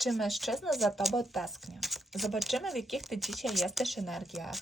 Czy mężczyzna za tobą tęsknię? Zobaczymy, w jakich ty dzisiaj jesteś energiach.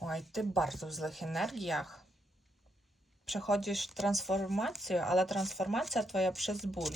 Oj, ty bardzo w złych energiach. Przechodzisz transformację, ale transformacja twoja przez ból.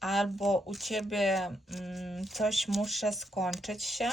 Albo u ciebie mm, coś muszę skończyć się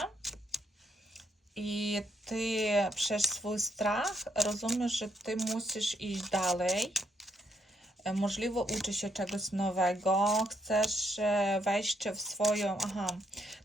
i ty przez swój strach rozumiesz, że ty musisz iść dalej. E, Możliwe uczy się czegoś nowego, chcesz e, wejść w swoją. Aha,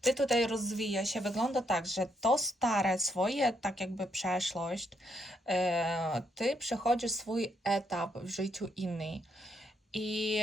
ty tutaj rozwija się. Wygląda tak, że to stare swoje, tak jakby przeszłość, e, ty przechodzisz swój etap w życiu inny. I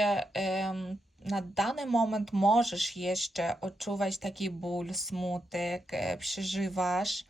na dany moment możesz jeszcze odczuwać taki ból, smutek, e, przeżywasz.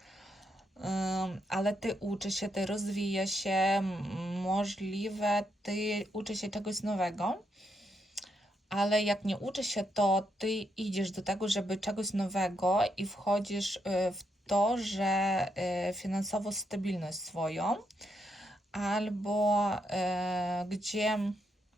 Ale ty uczysz się, ty rozwijasz się, możliwe ty uczysz się czegoś nowego, ale jak nie uczysz się, to ty idziesz do tego, żeby czegoś nowego i wchodzisz y, w to, że y, finansowo stabilność swoją, albo y, gdzie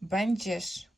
będziesz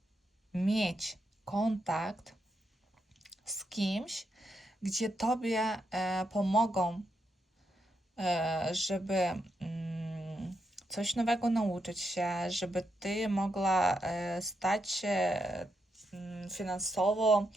mieć kontakt z kimś, gdzie tobie e, pomogą e, żeby mm, coś nowego nauczyć się, żeby ty mogła e, stać się mm, finansowo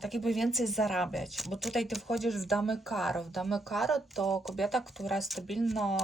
tak jakby więcej zarabiać, bo tutaj ty wchodzisz w damę karo. W damę karo to kobieta, która stabilno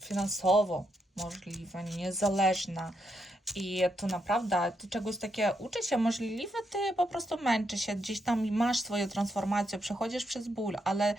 finansowo możliwa, niezależna. I to naprawdę, ty czegoś takiego uczy się, możliwe ty po prostu męczy się, gdzieś tam masz swoją transformację, przechodzisz przez ból, ale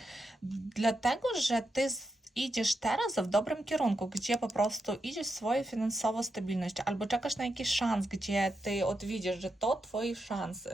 dlatego, że ty idziesz teraz w dobrym kierunku, gdzie po prostu idziesz w swoją finansową stabilność, albo czekasz na jakiś szans, gdzie ty odwiedzisz, że to twój szans.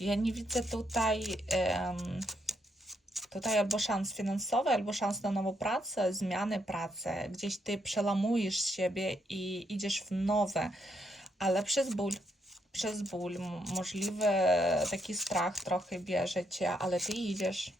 Ja nie widzę tutaj, em, tutaj albo szans finansowy, albo szans na nową pracę, zmiany pracy, gdzieś ty przelamujesz siebie i idziesz w nowe, ale przez ból, przez ból, możliwy taki strach trochę bierze cię, ale ty idziesz.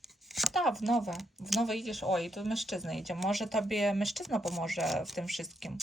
Tak, w nowe. W nowe idziesz, oj, tu mężczyzna idzie. Może tobie mężczyzna pomoże w tym wszystkim.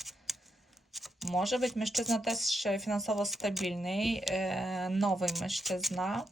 Może być mężczyzna też finansowo stabilny, e, nowy mężczyzna.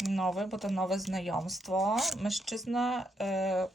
Nowy, bo to nowe znajomstwo. Mężczyzna, e,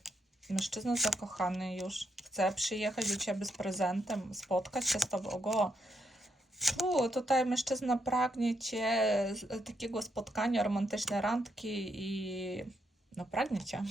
mężczyzna zakochany już chce przyjechać do ciebie z prezentem, spotkać się z tobą. Ogo. Tu, tutaj mężczyzna pragnie cię, z- takiego spotkania, romantycznej randki i no pragnie cię.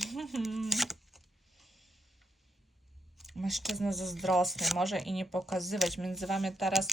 Mężczyzna zazdrosny, może i nie pokazywać między wami teraz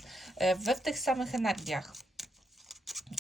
wy w tych samych energiach,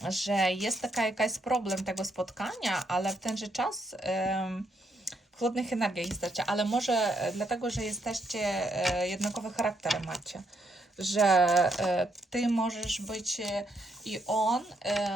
że jest taka jakaś problem tego spotkania, ale w tenże czas w chłodnych energiach jesteście, ale może e, dlatego, że jesteście e, jednakowy charakter macie, że e, ty możesz być i on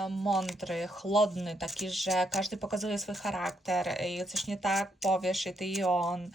mądry, chłodny, taki, że każdy pokazuje swój charakter i coś nie tak powiesz i ty i on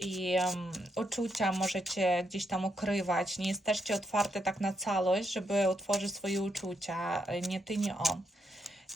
i em, uczucia możecie gdzieś tam ukrywać. Nie jesteście otwarte tak na całość, żeby utworzyć swoje uczucia, nie ty, nie on.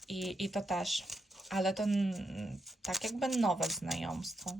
I, i to też. Ale to tak jakby nowe znajomstwo.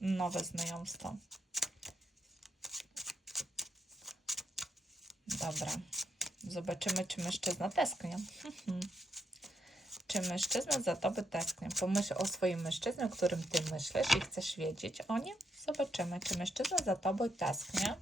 Nowe znajomstwo. Dobra. Zobaczymy, czy mężczyzna tęsknie. Czy mężczyzna za tobą tęsknie? Pomyśl o swoim mężczyznie, o którym ty myślisz i chcesz wiedzieć o nim. Zobaczymy, czy mężczyzna za tobą tęsknie.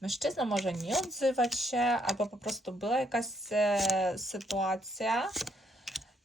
Mężczyzna może nie odzywać się, albo po prostu była jakaś e, sytuacja,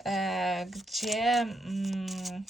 e, gdzie mm,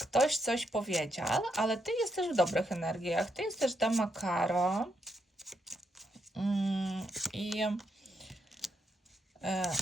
ktoś coś powiedział, ale ty jesteś w dobrych energiach. Ty jesteś dama Karo. Mm, I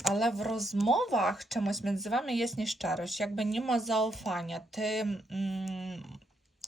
Ale w rozmowach czemuś między wami jest nieszczerość, jakby nie ma zaufania. Ty, mm,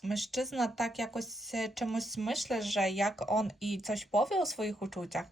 mężczyzna, tak jakoś e, czemuś myślę, że jak on i coś powie o swoich uczuciach,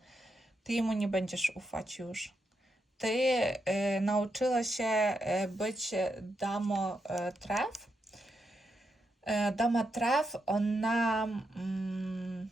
ty jemu nie będziesz ufać już. Ty e, nauczyła się e, być damą e, tref. E, dama tref, ona mm,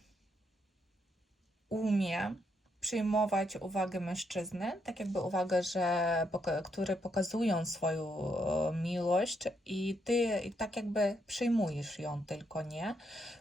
umie przyjmować uwagę mężczyzny, tak jakby uwagę, że, które pokazują swoją e, miłość i ty i tak jakby przyjmujesz ją tylko, nie?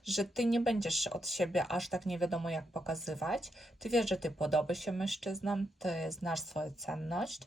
Że ty nie będziesz od siebie aż tak nie wiadomo jak pokazywać. Ty wiesz, że ty podobasz się mężczyznom, ty znasz swoją cenność.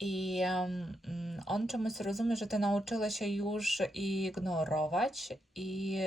I on czemuś rozumie, że ty nauczyła się już ignorować i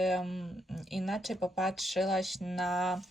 inaczej popatrzyłaś na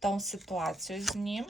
tą sytuację z nim.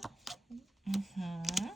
Mhm.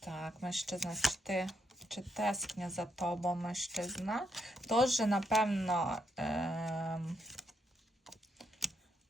Tak, mężczyzna, czy ty, czy tęsknię za tobą mężczyzna? To, że na pewno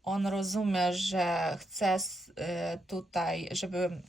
on rozumie, że chce e, tutaj, żeby mm,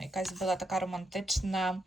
jakaś była taka romantyczna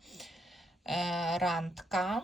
e, randka,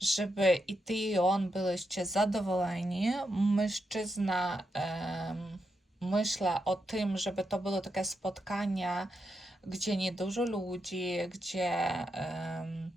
żeby i ty, i on byliście zadowoleni. Mężczyzna em, myślę o tym, żeby to było takie spotkanie, gdzie nie dużo ludzi, gdzie mm,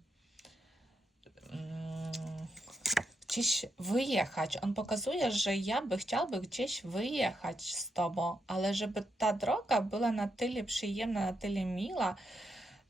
gdzieś wyjechać. On pokazuje, że ja by chciałby gdzieś wyjechać z tobą, ale żeby ta droga była na tyle przyjemna, na tyle miła,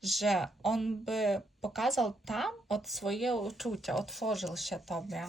że on by pokazał tam od swojego uczucia, otworzył się tobie.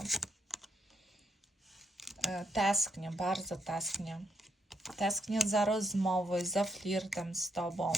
E, Tęsknię, bardzo tęsknię. Tęsknię za rozmową, za flirtem z tobą.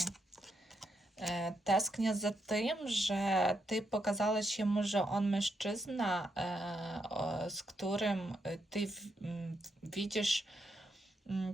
E, Tęsknię za tym, że ty pokazałeś jemu, że on mężczyzna, e, z którym ty widzisz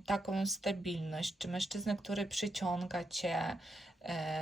taką stabilność, czy mężczyzna, który przyciąga cię,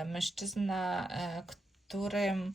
mężczyzna, e, którym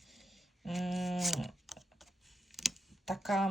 mm, taka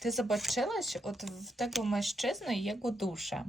ty zobaczyłaś od tego mężczyzny jego duszę.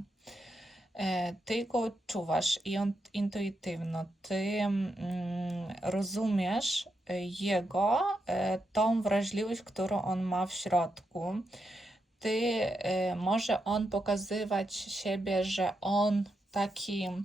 E, Ty go odczuwasz i on intuitywno, ty mm, rozumiesz e, jego, e, tą wrażliwość, którą on ma w środku. Ty, e, może on pokazywać siebie, że on taki e,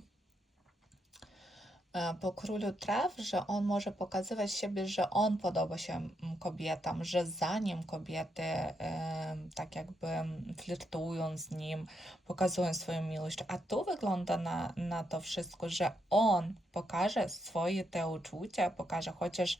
po królu traw, że on może pokazywać siebie, że on podoba się mm, kobietom, że za nim kobiety e, tak jakby mm, flirtują z nim, pokazują swoją miłość. A tu wygląda na, na to wszystko, że on pokaże swoje te uczucia, pokaże, chociaż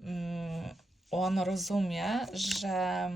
mm, on rozumie, że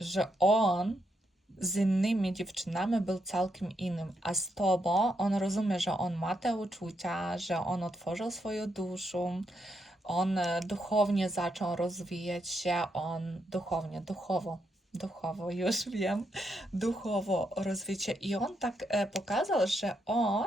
że on z innymi dziewczynami był całkiem innym, a z tobą on rozumie, że on ma te uczucia, że on otworzył swoją duszę, on e, duchownie zaczął rozwijać się, on duchownie, duchowo, duchowo, już wiem, duchowo rozwijać się. I on tak e, pokazał, że on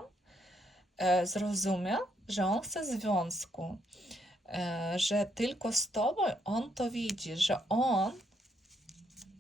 e, zrozumiał, że on chce związku, że tylko z tobą on to widzi, że on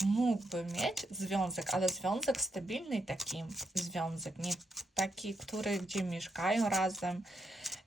mógłby mieć związek, ale związek stabilny taki związek, nie taki, który, gdzie mieszkają razem,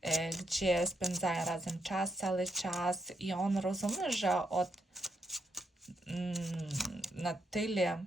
e, gdzie spędzają razem czas, cały czas i on rozumie, że od mm, na tyle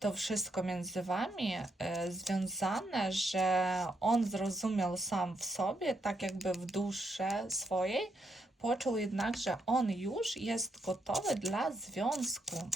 to wszystko między wami e, związane, że on zrozumiał sam w sobie, tak jakby w duszy swojej, poczuł jednak, że on już jest gotowy dla związku,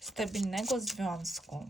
stabilnego związku.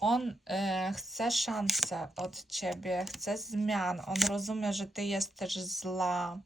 On e, chce szansę od ciebie, chce zmian. On rozumie, że ty jesteś zła,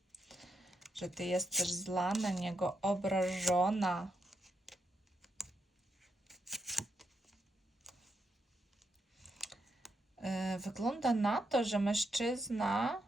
że ty jesteś zła na niego, obrażona. Wygląda na to, że mężczyzna,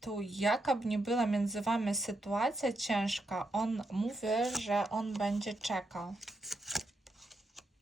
tu jaka by nie była między wami sytuacja ciężka, on mówi, że on będzie czekał.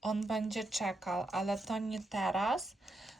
On będzie czekał, ale to nie teraz,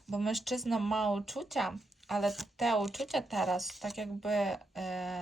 bo mężczyzna ma uczucia, ale te uczucia teraz tak jakby e,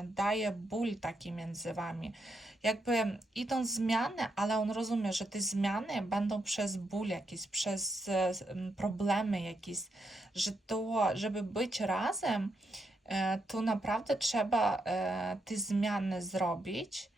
daje ból taki między wami. Jakby idą zmiany, ale on rozumie, że te zmiany będą przez ból jakiś, przez e, problemy jakieś, że to, żeby być razem, e, tu naprawdę trzeba e, te zmiany zrobić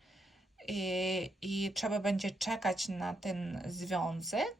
i, i trzeba będzie czekać na ten związek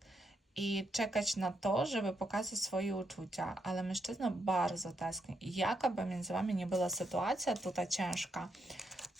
i czekać na to, żeby pokazać swoje uczucia, ale mężczyzna bardzo tęskni. I jaka by między wami nie była sytuacja tutaj ciężka,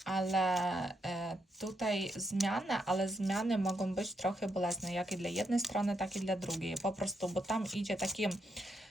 ale e, tutaj zmiany, ale zmiany mogą być trochę bolesne, jak i dla jednej strony, tak i dla drugiej. Po prostu, bo tam idzie takie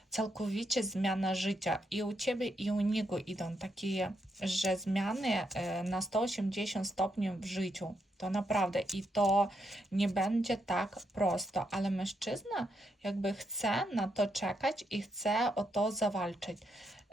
całkowicie zmiana życia i u ciebie, i u niego idą takie, że zmiany e, na 180 stopni w życiu. To naprawdę i to nie będzie tak prosto, ale mężczyzna jakby chce na to czekać i chce o to zawalczyć.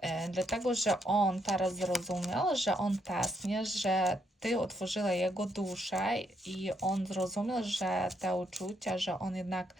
E, Dlatego, że on teraz zrozumiał, że on tęskni, że ty otworzyła jego duszę i on zrozumiał, że te uczucia, że on jednak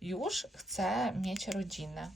już chce mieć rodzinę.